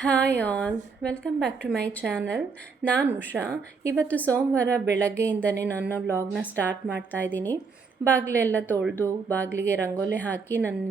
Hi all welcome back to my channel ನಾನು ಉಷಾ. ಇವತ್ತು ಸೋಮವಾರ ಬೆಳಗ್ಗೆಯಿಂದನೇ ನನ್ನ ವ್ಲಾಗ್ನ ಸ್ಟಾರ್ಟ್ ಮಾಡ್ತಾ ಇದ್ದೀನಿ. ಬಾಗಿಲೆಲ್ಲ ತೊಳೆದು, ಬಾಗಿಲಿಗೆ ರಂಗೋಲಿ ಹಾಕಿ ನನ್ನ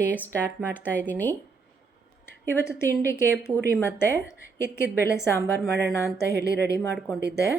ಡೇ ಸ್ಟಾರ್ಟ್ ಮಾಡ್ತಾ ಇದ್ದೀನಿ. ಇವತ್ತು ತಿಂಡಿಗೆ ಪೂರಿ ಮತ್ತು ಇದ್ಕಿದ ಬೇಳೆ ಸಾಂಬಾರು ಮಾಡೋಣ ಅಂತ ಹೇಳಿ ರೆಡಿ ಮಾಡ್ಕೊಂಡಿದ್ದೆ.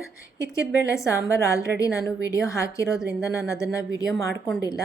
ಇದ್ಕಿದ ಬೇಳೆ ಸಾಂಬಾರು ಆಲ್ರೆಡಿ ನಾನು ವಿಡಿಯೋ ಹಾಕಿರೋದ್ರಿಂದ ನಾನು ಅದನ್ನು ವಿಡಿಯೋ ಮಾಡ್ಕೊಂಡಿಲ್ಲ.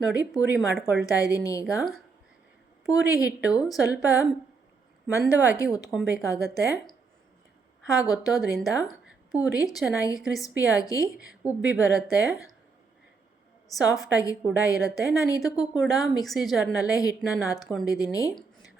ನೋಡಿ, ಪೂರಿ ಮಾಡ್ಕೊಳ್ತಾ ಇದ್ದೀನಿ ಈಗ. ಪೂರಿ ಹಿಟ್ಟು ಸ್ವಲ್ಪ ಮಂದವಾಗಿ ಉತ್ಕೊಬೇಕಾಗತ್ತೆ. ಹಾಗೆ ಒತ್ತೋದ್ರಿಂದ ಪೂರಿ ಚೆನ್ನಾಗಿ ಕ್ರಿಸ್ಪಿಯಾಗಿ ಉಬ್ಬಿ ಬರುತ್ತೆ. ಸಾಫ್ಟಾಗಿ ಕೂಡ ಇರುತ್ತೆ. ನಾನು ಇದಕ್ಕೂ ಕೂಡ ಮಿಕ್ಸಿ ಜಾರ್ನಲ್ಲೇ ಹಿಟ್ಟನ್ನ ನಾದ್ಕೊಂಡಿದ್ದೀನಿ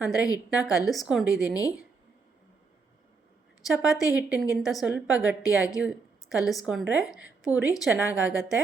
ಅಂದರೆ ಹಿಟ್ಟನ್ನ ಕಲಿಸ್ಕೊಂಡಿದ್ದೀನಿ ಚಪಾತಿ ಹಿಟ್ಟಿನಗಿಂತ ಸ್ವಲ್ಪ ಗಟ್ಟಿಯಾಗಿ ಕಲಿಸ್ಕೊಂಡ್ರೆ ಪೂರಿ ಚೆನ್ನಾಗಾಗತ್ತೆ.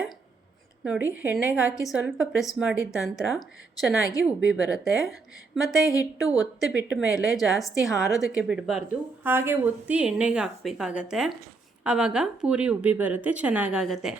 ನೋಡಿ, ಎಣ್ಣೆಗೆ ಹಾಕಿ ಸ್ವಲ್ಪ ಪ್ರೆಸ್ ಮಾಡಿದ ನಂತರ ಚೆನ್ನಾಗಿ ಉಬ್ಬಿ ಬರುತ್ತೆ. ಮತ್ತು ಹಿಟ್ಟು ಒತ್ತಿ ಬಿಟ್ಟ ಮೇಲೆ ಜಾಸ್ತಿ ಹಾರೋದಕ್ಕೆ ಬಿಡಬಾರ್ದು. ಹಾಗೆ ಒತ್ತಿ ಎಣ್ಣೆಗೆ ಹಾಕಬೇಕಾಗತ್ತೆ. ಆವಾಗ ಪೂರಿ ಉಬ್ಬಿ ಬರುತ್ತೆ, ಚೆನ್ನಾಗಾಗತ್ತೆ.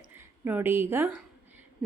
ನೋಡಿ, ಈಗ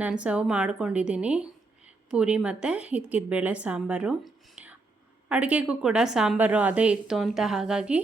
ನಾನು ಸರ್ವ್ ಮಾಡ್ಕೊಂಡಿದ್ದೀನಿ ಪೂರಿ ಮತ್ತು ಇದ್ಕಿದ ಬೇಳೆ ಸಾಂಬಾರು. ಅಡುಗೆಗೂ ಕೂಡ ಸಾಂಬಾರು ಅದೇ ಇತ್ತು ಅಂತ ಹಾಗಾಗಿ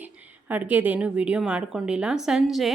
ಅಡುಗೆದೇನು ವಿಡಿಯೋ ಮಾಡ್ಕೊಂಡಿಲ್ಲ. ಸಂಜೆ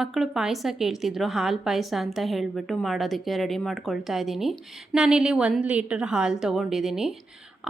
ಮಕ್ಕಳು ಪಾಯಸ ಕೇಳ್ತಿದ್ರು, ಹಾಲು ಪಾಯಸ ಅಂತ ಹೇಳಿಬಿಟ್ಟು ಮಾಡೋದಕ್ಕೆ ರೆಡಿ ಮಾಡ್ಕೊಳ್ತಾ ಇದ್ದೀನಿ. ನಾನಿಲ್ಲಿ ಒಂದು ಲೀಟರ್ ಹಾಲು ತೊಗೊಂಡಿದ್ದೀನಿ.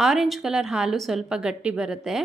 ಆರೆಂಜ್ ಕಲರ್ ಹಾಲು ಸ್ವಲ್ಪ ಗಟ್ಟಿ ಬರುತ್ತೆ.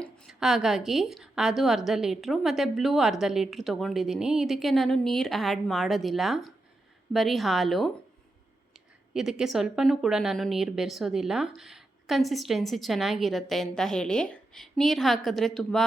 ಹಾಗಾಗಿ ಅದು ಅರ್ಧ ಲೀಟ್ರು ಮತ್ತು ಬ್ಲೂ ಅರ್ಧ ಲೀಟ್ರ್ ತೊಗೊಂಡಿದ್ದೀನಿ. ಇದಕ್ಕೆ ನಾನು ನೀರು ಆ್ಯಡ್ ಮಾಡೋದಿಲ್ಲ, ಬರೀ ಹಾಲು. ಇದಕ್ಕೆ ಸ್ವಲ್ಪನೂ ಕೂಡ ನಾನು ನೀರು ಬೆರೆಸೋದಿಲ್ಲ. ಕನ್ಸಿಸ್ಟೆನ್ಸಿ ಚೆನ್ನಾಗಿರುತ್ತೆ ಅಂತ ಹೇಳಿ. ನೀರು ಹಾಕಿದ್ರೆ ತುಂಬ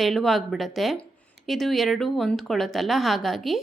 ತೆಳುವಾಗಿಬಿಡತ್ತೆ. ಇದು ಎರಡೂ ಹೊಂದ್ಕೊಳ್ಳುತ್ತಲ್ಲ, ಹಾಗಾಗಿ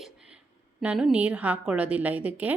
ನಾನು ನೀರು ಹಾಕ್ಕೊಳ್ಳೋದಿಲ್ಲ ಇದಕ್ಕೆ.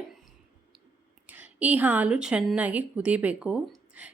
ಈ ಹಾಲು ಚೆನ್ನಾಗಿ ಕುದಿಬೇಕು.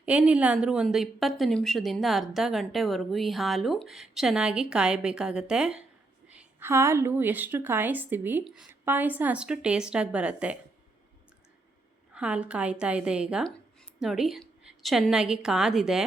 ಏನಿಲ್ಲ ಅಂದರೂ ಒಂದು ಇಪ್ಪತ್ತು ನಿಮಿಷದಿಂದ ಅರ್ಧ ಗಂಟೆವರೆಗೂ ಈ ಹಾಲು ಚೆನ್ನಾಗಿ ಕಾಯಬೇಕಾಗತ್ತೆ. ಹಾಲು ಎಷ್ಟು ಕಾಯಿಸ್ತೀವಿ, ಪಾಯಸ ಅಷ್ಟು ಟೇಸ್ಟಾಗಿ ಬರುತ್ತೆ. ಹಾಲು ಕಾಯ್ತಾ ಇದೆ ಈಗ. ನೋಡಿ, ಚೆನ್ನಾಗಿ ಕಾದಿದೆ.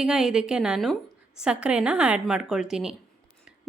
ಈಗ ಇದಕ್ಕೆ ನಾನು ಸಕ್ಕರೆನ ಆ್ಯಡ್ ಮಾಡ್ಕೊಳ್ತೀನಿ.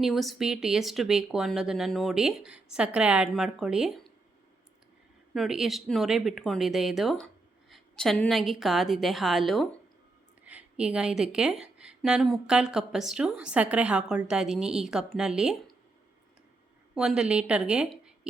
ನೀವು ಸ್ವೀಟ್ ಎಷ್ಟು ಬೇಕು ಅನ್ನೋದನ್ನು ನೋಡಿ ಸಕ್ಕರೆ ಆ್ಯಡ್ ಮಾಡ್ಕೊಳ್ಳಿ. ನೋಡಿ, ಎಷ್ಟು ನೊರೆ ಬಿಟ್ಕೊಂಡಿದೆ ಇದು. ಚೆನ್ನಾಗಿ ಕಾದಿದೆ ಹಾಲು. ಈಗ ಇದಕ್ಕೆ ನಾನು ಮುಕ್ಕಾಲು ಕಪ್ಪಷ್ಟು ಸಕ್ಕರೆ ಹಾಕ್ಕೊಳ್ತಾ ಇದ್ದೀನಿ ಈ ಕಪ್ನಲ್ಲಿ. ಒಂದು ಲೀಟರ್ಗೆ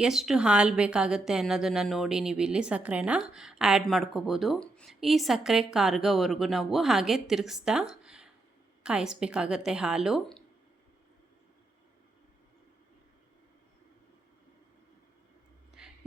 ಎಷ್ಟು ಹಾಲು ಬೇಕಾಗುತ್ತೆ ಅನ್ನೋದನ್ನು ನೋಡಿ ನೀವು ಇಲ್ಲಿ ಸಕ್ಕರೆನ ಆ್ಯಡ್ ಮಾಡ್ಕೋಬೋದು. ಈ ಸಕ್ಕರೆ ಕಾರ್ಗೋವರೆಗೂ ನಾವು ಹಾಗೆ ತಿರುಗಿಸ್ತಾ ಕಾಯಿಸ್ಬೇಕಾಗತ್ತೆ ಹಾಲು.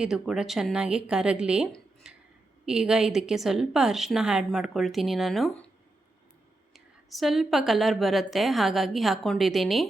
ಇದು ಕೂಡ ಚೆನ್ನಾಗಿ ಕರಗಲಿ. ಈಗ ಇದಕ್ಕೆ ಸ್ವಲ್ಪ ಅರಿಶಿನ ಆ್ಯಡ್ ಮಾಡ್ಕೊಳ್ತೀನಿ ನಾನು. ಸ್ವಲ್ಪ ಕಲರ್ ಬರುತ್ತೆ, ಹಾಗಾಗಿ ಹಾಕ್ಕೊಂಡಿದ್ದೀನಿ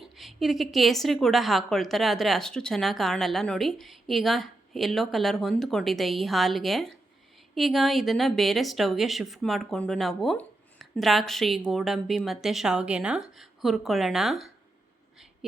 ಇದಕ್ಕೆ ಕೇಸರಿ ಕೂಡ ಹಾಕ್ಕೊಳ್ತಾರೆ ಆದರೆ ಅಷ್ಟು ಚೆನ್ನಾಗಿ ಕಾಣಲ್ಲ. ನೋಡಿ, ಈಗ ಎಲ್ಲೋ ಕಲರ್ ಹೊಂದ್ಕೊಂಡಿದೆ ಈ ಹಾಲಿಗೆ. ಈಗ ಇದನ್ನು ಬೇರೆ ಸ್ಟವ್ಗೆ ಶಿಫ್ಟ್ ಮಾಡಿಕೊಂಡು ನಾವು ದ್ರಾಕ್ಷಿ, ಗೋಡಂಬಿ ಮತ್ತು ಶಾವಿಗೆನ ಹುರ್ಕೊಳ್ಳೋಣ.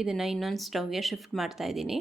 ಇದನ್ನು ಇನ್ನೊಂದು ಸ್ಟವ್ಗೆ ಶಿಫ್ಟ್ ಮಾಡ್ತಾಯಿದ್ದೀನಿ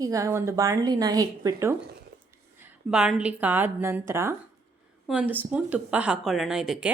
ಈಗ ಒಂದು ಬಾಣಲಿನ ಇಟ್ಬಿಟ್ಟು, ಬಾಣಲಿ ಕಾದ ನಂತರ ಒಂದು ಸ್ಪೂನ್ ತುಪ್ಪ ಹಾಕ್ಕೊಳ್ಳೋಣ ಇದಕ್ಕೆ.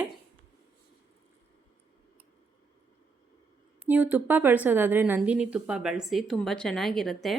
ನೀವು ತುಪ್ಪ ಬಳಸೋದಾದರೆ ನಂದಿನಿ ತುಪ್ಪ ಬಳಸಿ, ತುಂಬ ಚೆನ್ನಾಗಿರುತ್ತೆ.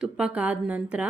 ತುಪ್ಪ ಕಾದ ನಂತರ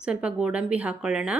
ಸ್ವಲ್ಪ ಗೋಡಂಬಿ ಹಾಕ್ಕೊಳ್ಳೋಣ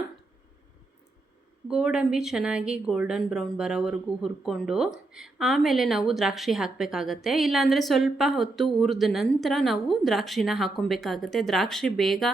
ಗೋಡಂಬಿ ಚೆನ್ನಾಗಿ ಗೋಲ್ಡನ್ ಬ್ರೌನ್ ಬರೋವರೆಗೂ ಹುರ್ಕೊಂಡು ಆಮೇಲೆ ನಾವು ದ್ರಾಕ್ಷಿ ಹಾಕಬೇಕಾಗತ್ತೆ. ಇಲ್ಲಾಂದರೆ ಸ್ವಲ್ಪ ಹೊತ್ತು ಹುರಿದ ನಂತರ ನಾವು ದ್ರಾಕ್ಷಿನ ಹಾಕೊಬೇಕಾಗತ್ತೆ ದ್ರಾಕ್ಷಿ ಬೇಗ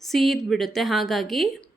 ಸೀದ್ ಬಿಡುತ್ತೆ ಹಾಗಾಗಿ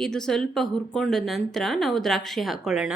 ಇದು ಸ್ವಲ್ಪ ಹುರ್ಕೊಂಡ ನಂತರ ನಾವು ದ್ರಾಕ್ಷಿ ಹಾಕ್ಕೊಳ್ಳೋಣ.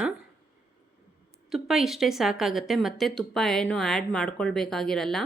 ತುಪ್ಪ ಇಷ್ಟೇ ಸಾಕಾಗತ್ತೆ. ಮತ್ತು ತುಪ್ಪ ಏನು ಆ್ಯಡ್ ಮಾಡ್ಕೊಳ್ಬೇಕಾಗಿರಲ್ಲ.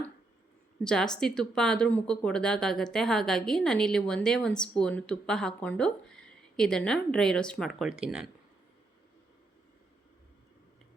ಜಾಸ್ತಿ ತುಪ್ಪ ಆದರೂ ಮುಖಕ್ಕೆ ಹೊಡೆದಾಗತ್ತೆ ಹಾಗಾಗಿ ನಾನಿಲ್ಲಿ ಒಂದೇ ಒಂದು ಸ್ಪೂನ್ ತುಪ್ಪ ಹಾಕ್ಕೊಂಡು ಇದನ್ನು ಡ್ರೈ ರೋಸ್ಟ್ ಮಾಡ್ಕೊಳ್ತೀನಿ ನಾನು.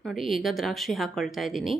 ನೋಡಿ, ಈಗ ದ್ರಾಕ್ಷಿ ಹಾಕ್ಕೊಳ್ತಾ ಇದ್ದೀನಿ.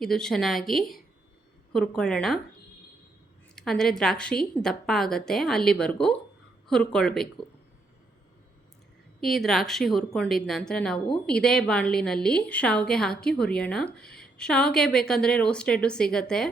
ಇದು ಚೆನ್ನಾಗಿ ಹುರ್ಕೊಳ್ಳೋಣ. ಅಂದರೆ ದ್ರಾಕ್ಷಿ ದಪ್ಪ ಆಗುತ್ತೆ, ಅಲ್ಲಿವರೆಗೂ ಹುರ್ಕೊಳ್ಬೇಕು. ಈ ದ್ರಾಕ್ಷಿ ಹುರ್ಕೊಂಡಿದ ನಂತರ ನಾವು ಇದೇ ಬಾಣಲಿನಲ್ಲಿ ಶಾವಿಗೆ ಹಾಕಿ ಹುರಿಯೋಣ. ಶಾವಿಗೆ ಬೇಕಂದರೆ ರೋಸ್ಟೆಡ್ಡು ಸಿಗತ್ತೆ,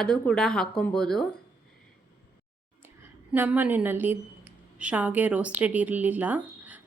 ಅದು ಕೂಡ ಹಾಕ್ಕೊಬೋದು. ನಮ್ಮ ಮನೆಯಲ್ಲಿ ಶಾವಿಗೆ ರೋಸ್ಟೆಡ್ ಇರಲಿಲ್ಲ.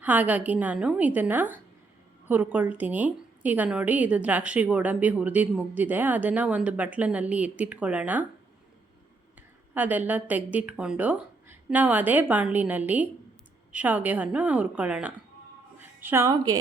ಹಾಗಾಗಿ ನಾನು ಇದನ್ನು ಹುರ್ಕೊಳ್ತೀನಿ. ಈಗ ನೋಡಿ, ಇದು ದ್ರಾಕ್ಷಿ ಗೋಡಂಬಿ ಹುರಿದಿದ್ದು ಮುಗ್ದಿದೆ. ಅದನ್ನು ಒಂದು ಬಟ್ಲನಲ್ಲಿ ಎತ್ತಿಟ್ಕೊಳ್ಳೋಣ. ಅದೆಲ್ಲ ತೆಗೆದಿಟ್ಕೊಂಡು ನಾವು ಅದೇ ಬಾಣಲಿನಲ್ಲಿ ಶಾವಿಗೆಯನ್ನು ಹುರ್ಕೊಳ್ಳೋಣ. ಶಾವಿಗೆ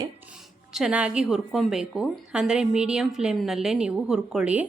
ಚೆನ್ನಾಗಿ ಹುರ್ಕೊಬೇಕು. ಅಂದರೆ ಮೀಡಿಯಮ್ ಫ್ಲೇಮ್ನಲ್ಲೇ ನೀವು ಹುರ್ಕೊಳ್ಳಿ.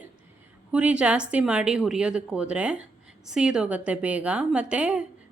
ಹುರಿ ಜಾಸ್ತಿ ಮಾಡಿ ಹುರಿಯೋದಕ್ಕೆ ಹೋದರೆ ಸೀದೋಗುತ್ತೆ ಬೇಗ. ಮತ್ತು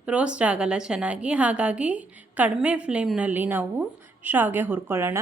ರೋಸ್ಟ್ ಆಗಲ್ಲ ಚೆನ್ನಾಗಿ. ಹಾಗಾಗಿ ಕಡಿಮೆ ಫ್ಲೇಮ್ನಲ್ಲಿ ನಾವು ಶಾವಿಗೆ ಹುರ್ಕೊಳ್ಳೋಣ.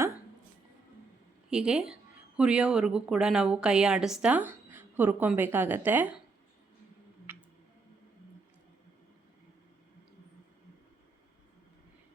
ಹೀಗೆ ಹುರಿಯೋವರೆಗೂ ಕೂಡ ನಾವು ಕೈ ಆಡಿಸ್ತಾ ಹುರ್ಕೊಬೇಕಾಗತ್ತೆ.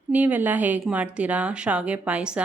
ನೀವೆಲ್ಲ ಹೇಗೆ ಮಾಡ್ತೀರಾ ಶಾವಿಗೆ ಪಾಯಸ?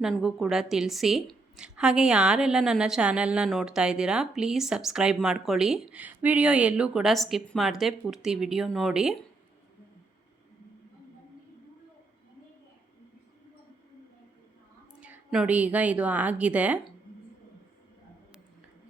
ನನಗೂ ಕೂಡ ತಿಳಿಸಿ. ಹಾಗೆ ಯಾರೆಲ್ಲ ನನ್ನ ಚಾನಲ್ನ ನೋಡ್ತಾ ಇದ್ದೀರಾ ಪ್ಲೀಸ್ ಸಬ್ಸ್ಕ್ರೈಬ್ ಮಾಡ್ಕೊಳ್ಳಿ. ವಿಡಿಯೋ ಎಲ್ಲೂ ಕೂಡ ಸ್ಕಿಪ್ ಮಾಡದೆ ಪೂರ್ತಿ ವಿಡಿಯೋ ನೋಡಿ. ನೋಡಿ, ಈಗ ಇದು ಆಗಿದೆ.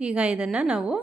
ಈಗ ಇದನ್ನು ನಾವು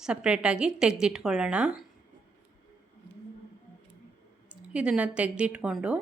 ಸಪ್ರೇಟಾಗಿ ತೆಗೆದಿಟ್ಕೊಳ್ಳೋಣ. ಇದನ್ನು ತೆಗೆದಿಟ್ಕೊಂಡು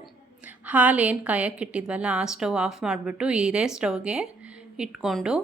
ಹಾಲು ಏನು ಕಾಯಕ್ಕಿಟ್ಟಿದ್ವಲ್ಲ ಆ ಸ್ಟವ್ ಆಫ್ ಮಾಡಿಬಿಟ್ಟು ಇದೇ ಸ್ಟವ್ಗೆ ಇಟ್ಕೊಂಡು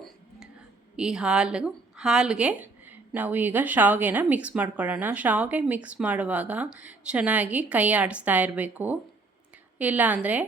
ಈ ಹಾಲು, ಹಾಲಿಗೆ ನಾವು ಈಗ ಶಾವಿಗೆನ ಮಿಕ್ಸ್ ಮಾಡ್ಕೊಳ್ಳೋಣ. ಶಾವಿಗೆ ಮಿಕ್ಸ್ ಮಾಡುವಾಗ ಚೆನ್ನಾಗಿ ಕೈ ಆಡಿಸ್ತಾ ಇರಬೇಕು. ಇಲ್ಲ ಅಂದರೆ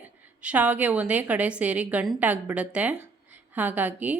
ಶಾವಿಗೆ ಒಂದೇ ಕಡೆ ಸೇರಿ ಗಂಟಾಗ್ಬಿಡುತ್ತೆ. ಹಾಗಾಗಿ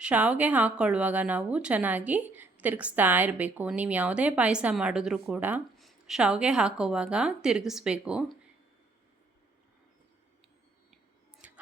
ಶಾವಿಗೆ ಹಾಕ್ಕೊಳ್ಳುವಾಗ ನಾವು ಚೆನ್ನಾಗಿ ತಿರುಗಿಸ್ತಾ ಇರಬೇಕು. ನೀವು ಯಾವುದೇ ಪಾಯಸ ಮಾಡಿದ್ರೂ ಕೂಡ ಶಾವಿಗೆ ಹಾಕುವಾಗ ತಿರುಗಿಸ್ಬೇಕು.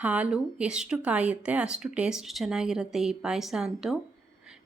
ಹಾಲು ಎಷ್ಟು ಕಾಯುತ್ತೆ, ಅಷ್ಟು ಟೇಸ್ಟ್ ಚೆನ್ನಾಗಿರುತ್ತೆ ಈ ಪಾಯಸ ಅಂತೂ.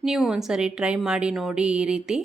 ನೀವು ಒಂದು ಸರಿ ಟ್ರೈ ಮಾಡಿ ನೋಡಿ ಈ ರೀತಿ.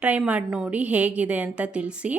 ಟ್ರೈ ಮಾಡಿ ನೋಡಿ ಹೇಗಿದೆ ಅಂತ ತಿಳಿಸಿ.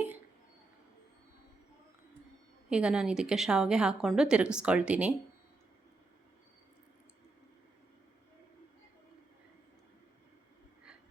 ಈಗ ನಾನು ಇದಕ್ಕೆ ಶಾವಿಗೆ ಹಾಕ್ಕೊಂಡು ತಿರುಗಿಸ್ಕೊಳ್ತೀನಿ.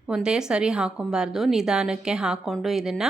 ಒಂದೇ ಸರಿ ಹಾಕೊಬಾರ್ದು, ನಿಧಾನಕ್ಕೆ ಹಾಕ್ಕೊಂಡು ಇದನ್ನು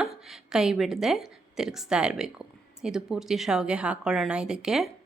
ಕೈ ಬಿಡದೆ ತಿರುಗಿಸ್ತಾ ಇರಬೇಕು. ಇದು ಪೂರ್ತಿ ಶಾವಿಗೆ ಹಾಕ್ಕೊಳ್ಳೋಣ ಇದಕ್ಕೆ.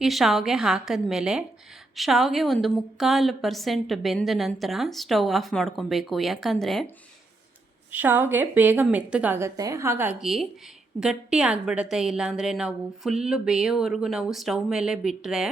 ಈ ಶಾವಿಗೆ ಹಾಕಿದ್ಮೇಲೆ ಶಾವಿಗೆ ಒಂದು ಮುಕ್ಕಾಲು ಪರ್ಸೆಂಟ್ ಬೆಂದ ನಂತರ ಸ್ಟವ್ ಆಫ್ ಮಾಡ್ಕೊಬೇಕು. ಯಾಕಂದರೆ ಶಾವಿಗೆ ಬೇಗ ಮೆತ್ತಗಾಗತ್ತೆ. ಹಾಗಾಗಿ ಗಟ್ಟಿ ಆಗಿಬಿಡತ್ತೆ. ಇಲ್ಲಾಂದರೆ ನಾವು ಫುಲ್ಲು ಬೇಯೋವರೆಗೂ ನಾವು ಸ್ಟವ್ ಮೇಲೆ ಬಿಟ್ಟರೆ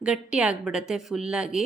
ಗಟ್ಟಿ ಆಗಿಬಿಡತ್ತೆ ಫುಲ್ಲಾಗಿ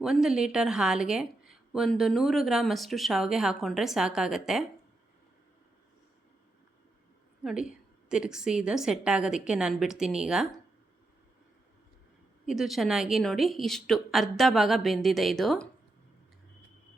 ಒಂದು ಲೀಟರ್ ಹಾಲಿಗೆ ಒಂದು ನೂರು ಗ್ರಾಮ್ ಅಷ್ಟು ಶಾವಿಗೆ ಹಾಕ್ಕೊಂಡ್ರೆ ಸಾಕಾಗತ್ತೆ. ನೋಡಿ. ತಿರುಗಿಸಿ ಇದು ಸೆಟ್ ಆಗೋದಕ್ಕೆ ನಾನು ಬಿಡ್ತೀನಿ ಈಗ. ಇದು ಚೆನ್ನಾಗಿ ನೋಡಿ ಇಷ್ಟು ಅರ್ಧ ಭಾಗ ಬೆಂದಿದೆ ಇದು.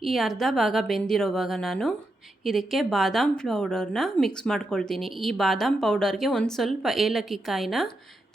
ಈ ಅರ್ಧ ಭಾಗ ಬೆಂದಿರೋವಾಗ ನಾನು ಇದಕ್ಕೆ ಬಾದಾಮ್ ಪೌಡರ್ನ ಮಿಕ್ಸ್ ಮಾಡ್ಕೊಳ್ತೀನಿ. ಈ ಬಾದಾಮ್ ಪೌಡರ್ಗೆ ಒಂದು ಸ್ವಲ್ಪ ಏಲಕ್ಕಿ ಕಾಯಿನ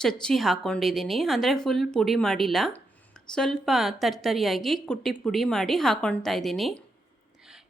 ಚಚ್ಚಿ ಹಾಕ್ಕೊಂಡಿದ್ದೀನಿ ಅಂದರೆ ಫುಲ್ ಪುಡಿ ಮಾಡಿಲ್ಲ. ಸ್ವಲ್ಪ ತರ್ತರಿಯಾಗಿ ಕುಟ್ಟಿ ಪುಡಿ ಮಾಡಿ ಹಾಕ್ಕೊಳ್ತಾ ಇದ್ದೀನಿ.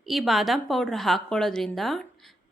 ಈ ಬಾದಾಮ್ ಪೌಡ್ರ್ ಹಾಕ್ಕೊಳ್ಳೋದ್ರಿಂದ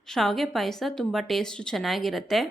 ಶಾವಿಗೆ ಪಾಯಸ ತುಂಬ ಟೇಸ್ಟ್ ಚೆನ್ನಾಗಿರುತ್ತೆ.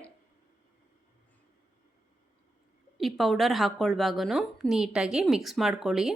ಈ ಪೌಡರ್ ಹಾಕ್ಕೊಳ್ವಾಗೂ ನೀಟಾಗಿ ಮಿಕ್ಸ್ ಮಾಡ್ಕೊಳ್ಳಿ.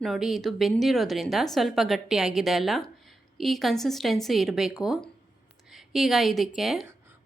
ನೋಡಿ, ಇದು ಬೆಂದಿರೋದ್ರಿಂದ ಸ್ವಲ್ಪ ಗಟ್ಟಿಯಾಗಿದೆ ಅಲ್ಲ? ಈ ಕನ್ಸಿಸ್ಟೆನ್ಸಿ ಇರಬೇಕು. ಈಗ ಇದಕ್ಕೆ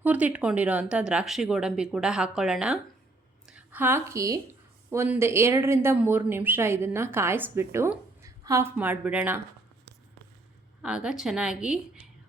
ಹುರಿದಿಟ್ಕೊಂಡಿರೋ ಅಂಥ ದ್ರಾಕ್ಷಿ ಗೋಡಂಬಿ ಕೂಡ ಹಾಕ್ಕೊಳ್ಳೋಣ. ಹಾಕಿ ಒಂದು ಎರಡರಿಂದ ಮೂರು ನಿಮಿಷ ಇದನ್ನು ಕಾಯಿಸ್ಬಿಟ್ಟು ಹಾಫ್ ಮಾಡಿಬಿಡೋಣ. ಆಗ ಚೆನ್ನಾಗಿ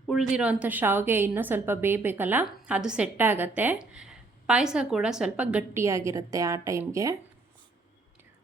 ಉಳಿದಿರೋವಂಥ ಶಾವಿಗೆ ಇನ್ನೂ ಸ್ವಲ್ಪ ಬೇಯಬೇಕಲ್ಲ? ಅದು ಸೆಟ್ ಆಗುತ್ತೆ. ಪಾಯಸ ಕೂಡ ಸ್ವಲ್ಪ ಗಟ್ಟಿಯಾಗಿರುತ್ತೆ ಆ ಟೈಮ್ಗೆ.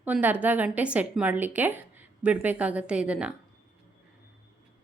ಒಂದು ಅರ್ಧ ಗಂಟೆ ಸೆಟ್ ಮಾಡಲಿಕ್ಕೆ ಬಿಡಬೇಕಾಗತ್ತೆ ಇದನ್ನು.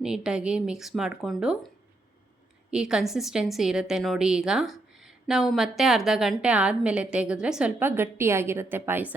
ನೀಟಾಗಿ ಮಿಕ್ಸ್ ಮಾಡಿಕೊಂಡು ಈ ಕನ್ಸಿಸ್ಟೆನ್ಸಿ ಇರುತ್ತೆ ನೋಡಿ ಈಗ. ನಾವು ಮತ್ತೆ ಅರ್ಧ ಗಂಟೆ ಆದಮೇಲೆ ತೆಗೆದ್ರೆ ಸ್ವಲ್ಪ ಗಟ್ಟಿಯಾಗಿರುತ್ತೆ ಪಾಯಸ.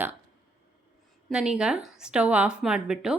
ನಾನೀಗ ಸ್ಟವ್ ಆಫ್ ಮಾಡಿಬಿಟ್ಟು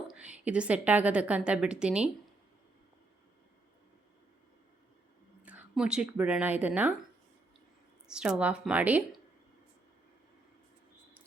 ಇದು ಸೆಟ್ ಆಗೋದಕ್ಕಂತ ಬಿಡ್ತೀನಿ. ಮುಚ್ಚಿಟ್ಬಿಡೋಣ ಇದನ್ನು. ಸ್ಟವ್ ಆಫ್ ಮಾಡಿ.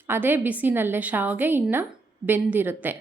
ಅದೇ ಬಿಸಿನಲ್ಲೇ ಶಾವಿಗೆ ಇನ್ನು ಬೆಂದಿರುತ್ತೆ.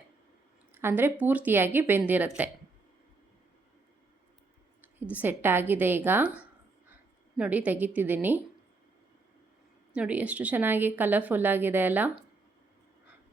ಅಂದರೆ ಪೂರ್ತಿಯಾಗಿ ಬೆಂದಿರುತ್ತೆ. ಇದು ಸೆಟ್ ಆಗಿದೆ ಈಗ. ನೋಡಿ, ತೆಗಿತಿದ್ದೀನಿ. ನೋಡಿ, ಎಷ್ಟು ಚೆನ್ನಾಗಿ ಕಲರ್ಫುಲ್ ಆಗಿದೆ ಅಲ್ಲ.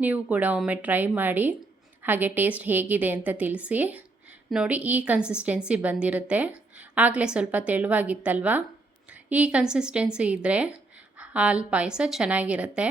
ನೀವು ಕೂಡ ಒಮ್ಮೆ ಟ್ರೈ ಮಾಡಿ. ಹಾಗೆ ಟೇಸ್ಟ್ ಹೇಗಿದೆ ಅಂತ ತಿಳಿಸಿ. ನೋಡಿ ಈ ಕನ್ಸಿಸ್ಟೆನ್ಸಿ ಬಂದಿರುತ್ತೆ. ಆಗಲೇ ಸ್ವಲ್ಪ ತೆಳುವಾಗಿತ್ತಲ್ವ? ಈ ಕನ್ಸಿಸ್ಟೆನ್ಸಿ ಇದ್ದರೆ ಹಾಲು ಪಾಯಸ ಚೆನ್ನಾಗಿರುತ್ತೆ.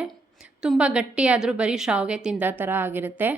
ತುಂಬ ಗಟ್ಟಿಯಾದರೂ ಬರೀ ಶಾವಿಗೆ ತಿಂದ ಥರ ಆಗಿರುತ್ತೆ.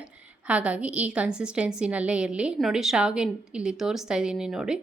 ಹಾಗಾಗಿ ಈ ಕನ್ಸಿಸ್ಟೆನ್ಸಿನಲ್ಲೇ ಇರಲಿ. ನೋಡಿ ಶಾವಿಗೆ ಇಲ್ಲಿ ತೋರಿಸ್ತಾ ಇದ್ದೀನಿ ನೋಡಿ.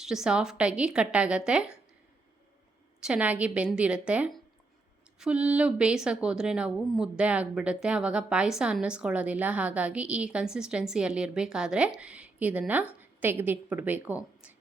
ಇಷ್ಟು ಸಾಫ್ಟಾಗಿ ಕಟ್ಟಾಗತ್ತೆ ಚೆನ್ನಾಗಿ ಬೆಂದಿರುತ್ತೆ. ಫುಲ್ಲು ಬೇಯಿಸೋಕೆ ಹೋದರೆ ನಾವು ಮುದ್ದೆ ಆಗಿಬಿಡುತ್ತೆ. ಆವಾಗ ಪಾಯಸ ಅನ್ನಿಸ್ಕೊಳ್ಳೋದಿಲ್ಲ. ಹಾಗಾಗಿ ಈ ಕನ್ಸಿಸ್ಟೆನ್ಸಿಯಲ್ಲಿ ಇರಬೇಕಾದ್ರೆ ಇದನ್ನು ತೆಗೆದಿಟ್ಬಿಡ್ಬೇಕು.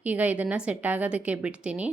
ಈಗ ಇದನ್ನು ಸೆಟ್ ಆಗೋದಕ್ಕೆ ಬಿಡ್ತೀನಿ.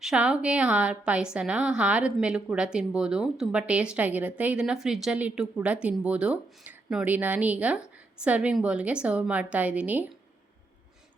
ಶಾವಿಗೆ ಹಾರ ಪಾಯಸನ ಹಾರದ ಮೇಲೂ ಕೂಡ ತಿನ್ಬೋದು. ತುಂಬ ಟೇಸ್ಟಾಗಿರುತ್ತೆ ಇದನ್ನು ಫ್ರಿಜ್ಜಲ್ಲಿ ಇಟ್ಟು ಕೂಡ ತಿನ್ಬೋದು. ನೋಡಿ, ನಾನೀಗ ಸರ್ವಿಂಗ್ ಬೌಲ್ಗೆ ಸರ್ವ್ ಮಾಡ್ತಾಯಿದ್ದೀನಿ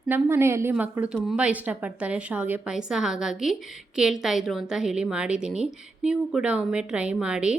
ನಮ್ಮ ಮನೆಯಲ್ಲಿ ಮಕ್ಕಳು ತುಂಬ ಇಷ್ಟಪಡ್ತಾರೆ. ಶಾವಿಗೆ ಪಾಯಸ ಹಾಗಾಗಿ ಕೇಳ್ತಾಯಿದ್ರು ಅಂತ ಹೇಳಿ ಮಾಡಿದ್ದೀನಿ ನೀವು ಕೂಡ ಒಮ್ಮೆ ಟ್ರೈ ಮಾಡಿ.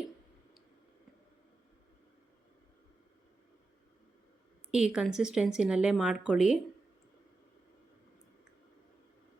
ಈ ಕನ್ಸಿಸ್ಟೆನ್ಸಿನಲ್ಲೇ ಮಾಡ್ಕೊಳ್ಳಿ.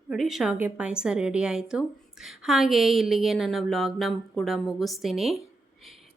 ನೋಡಿ, ಶಾವಿಗೆ ಪಾಯಸ ರೆಡಿ ಆಯಿತು. ಹಾಗೆ ಇಲ್ಲಿಗೆ ನನ್ನ ವ್ಲಾಗ್ನ ಕೂಡ ಮುಗಿಸ್ತೀನಿ.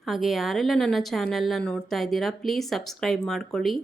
ಹಾಗೆ ಯಾರೆಲ್ಲ ನನ್ನ ಚಾನಲ್ನ ನೋಡ್ತಾ ಇದ್ದೀರಾ ಪ್ಲೀಸ್ ಸಬ್ಸ್ಕ್ರೈಬ್ ಮಾಡ್ಕೊಳ್ಳಿ.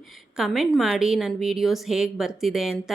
ಕಮೆಂಟ್ ಮಾಡಿ ನನ್ನ ವೀಡಿಯೋಸ್ ಹೇಗೆ ಬರ್ತಿದೆ ಅಂತ.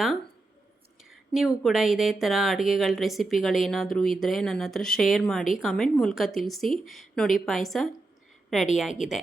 ನೀವು ಕೂಡ ಇದೇ ಥರ ಅಡುಗೆಗಳ ರೆಸಿಪಿಗಳೇನಾದರೂ ಇದ್ದರೆ ನನ್ನ ಹತ್ರ ಶೇರ್ ಮಾಡಿ ಕಮೆಂಟ್ ಮೂಲಕ ತಿಳಿಸಿ. ನೋಡಿ, ಪಾಯಸ ರೆಡಿಯಾಗಿದೆ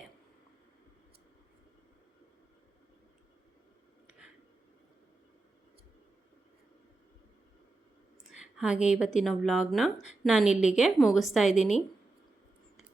ಹಾಗೆ ಇವತ್ತಿನ ವ್ಲಾಗ್ನ ನಾನಿಲ್ಲಿಗೆ ಮುಗಿಸ್ತಾ ಇದ್ದೀನಿ.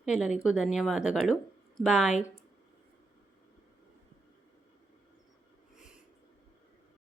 ಎಲ್ಲರಿಗೂ ಧನ್ಯವಾದಗಳು. ಬಾಯ್.